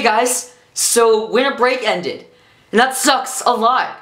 Hey guys, so winter break ended, and that sucks a lot.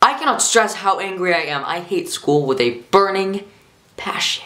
I cannot stress how angry I am. I hate school with a burning passion.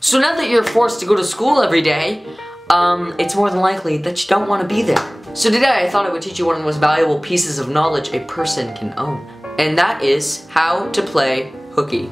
So now that you're forced to go to school every day, um, it's more than likely that you don't want to be there. So today I thought I would teach you one of the most valuable pieces of knowledge a person can own. And that is how to play hooky.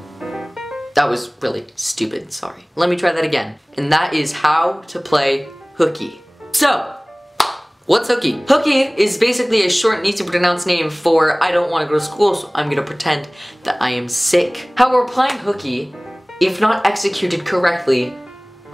That was really stupid, sorry. Let me try that again. And that is how to play hooky. So, what's hooky? Hooky is basically a short and easy to pronounce name for I don't want to go to school, so I'm gonna pretend that I am sick. However, playing hooky, if not executed correctly,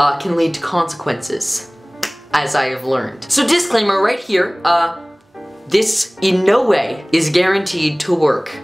uh, can lead to consequences, as I have learned. So disclaimer right here, uh, this in no way is guaranteed to work.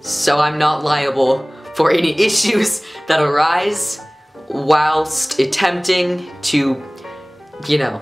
So I'm not liable for any issues that arise whilst attempting to, you know,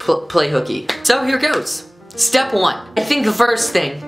play hooky. So here goes. Step one. I think the first thing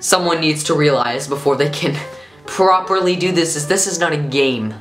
someone needs to realize before they can properly do this is this is not a game.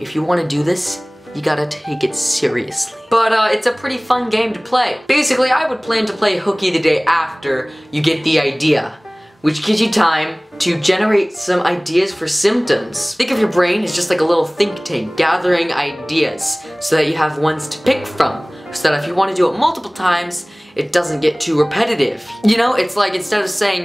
If you want to do this, you gotta take it seriously. But uh, it's a pretty fun game to play. Basically, I would plan to play hooky the day after you get the idea, which gives you time to generate some ideas for symptoms. Think of your brain as just like a little think tank, gathering ideas so that you have ones to pick from. So that if you want to do it multiple times, it doesn't get too repetitive. You know, it's like instead of saying,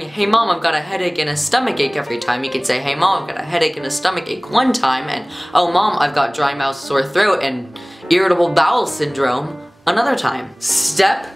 hey mom, I've got a headache and a stomach ache every time, you could say, hey mom, I've got a headache and a stomach ache one time, and oh mom, I've got dry mouth, sore throat, and irritable bowel syndrome another time. Step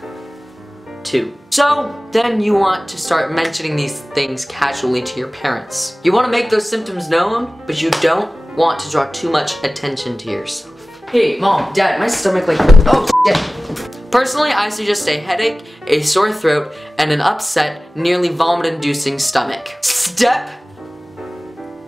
two. So then you want to start mentioning these things casually to your parents. You want to make those symptoms known, but you don't want to draw too much attention to yourself. Hey, mom, dad, my stomach like, oh, shit. Personally, I suggest a headache, a sore throat, and an upset, nearly vomit-inducing stomach. Step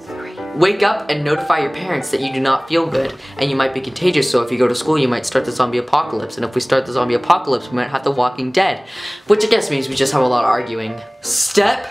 three: Wake up and notify your parents that you do not feel good and you might be contagious so if you go to school you might start the zombie apocalypse and if we start the zombie apocalypse we might have the walking dead which I guess means we just have a lot of arguing. Step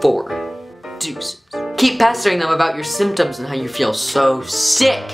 4. Deuces. Keep pestering them about your symptoms and how you feel so sick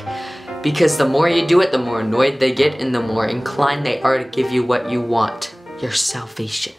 because the more you do it the more annoyed they get and the more inclined they are to give you what you want. Your salvation.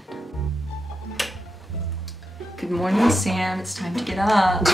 Good morning, Sam. It's time to get up.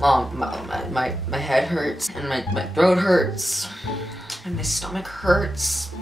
Mom, my, my, my head hurts and my, my throat hurts and my stomach hurts.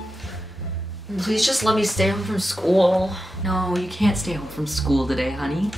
Please just let me stay home from school. No, you can't stay home from school today, honey.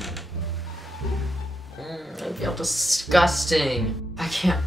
Mm, I feel disgusting. I can't,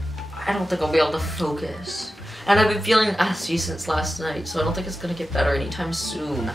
I don't think I'll be able to focus. And I've been feeling nasty since last night, so I don't think it's gonna get better anytime soon.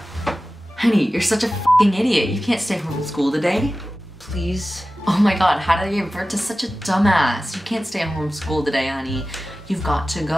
Honey, you're such a fucking idiot. You can't stay home from school today. Please? Oh my god, how did you revert to such a dumbass? You can't stay home from school today, honey. You've got to go.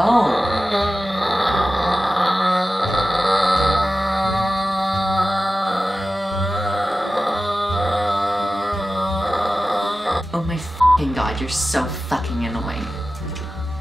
Oh my fucking god, you're so fucking annoying.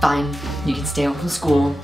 Fine, you can stay home from school.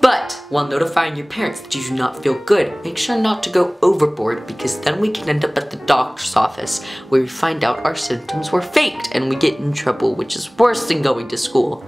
But while notifying your parents that you do not feel good, make sure not to go overboard because then we can end up at the doctor's office where we find out our symptoms were faked and we get in trouble, which is worse than going to school.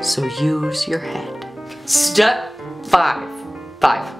So use your head. Step five. Five.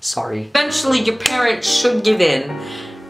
Sorry. Eventually your parents should give in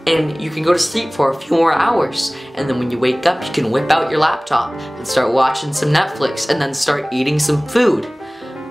and you can go to sleep for a few more hours. And then when you wake up, you can whip out your laptop and start watching some Netflix and then start eating some food.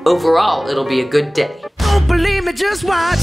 Overall, it'll be a good day. Don't believe me, just watch.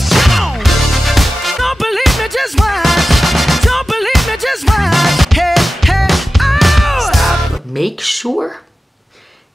Don't believe me, just watch. Don't believe me, just watch. Hey, hey, oh! Stop. But make sure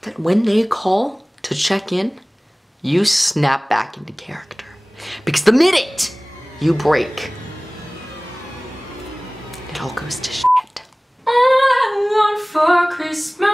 that when they call to check in, you snap back into character. Because the minute you break, it all goes to shit. I want for Christmas.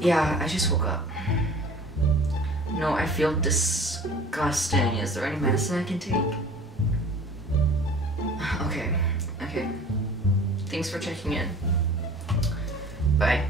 Yeah, I just woke up. No, I feel disgusting. Is there any medicine I can take? Okay, okay. Thanks for checking in. Bye.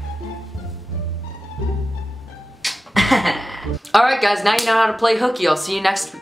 Alright guys, now you know how to play hooky. I'll see you next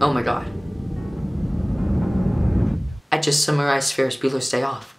Oh my god. I just summarized Ferris Bueller's Day Off.